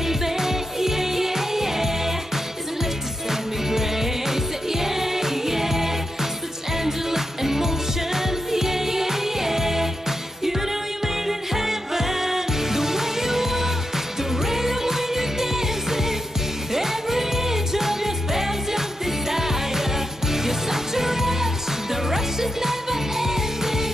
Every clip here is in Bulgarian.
Baby.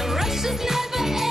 the rush is never ending.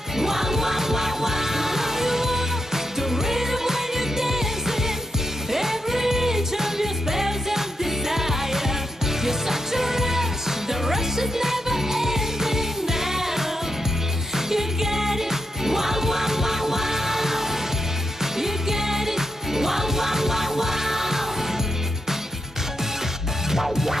Беда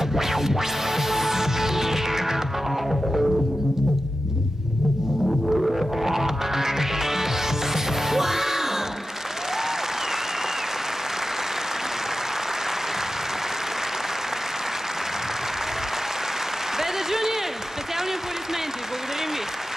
Джуниор, специални аплодисменти. Благодарим ви.